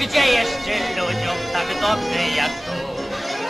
gdzie jeszcze ludziom tak dobrze jak tu?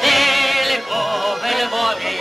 Tylko w Lwowie,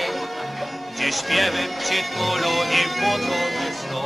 Gdzie śpiewy przytulu i budzony snu.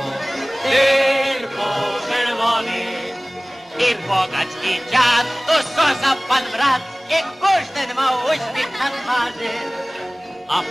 tylko w Lwowie. I bogacz, i dziad, to co za pan brat, i każdy ma uśmiech na twarzy. А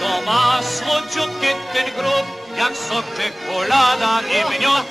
το μάσο και την γκρουτ як τσεκολάδα и мед.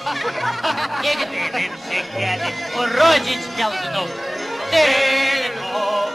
Егдыбин шикелич, уродить должно. Ты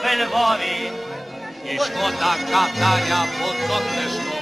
в Львове. И что так катая, вот он ты.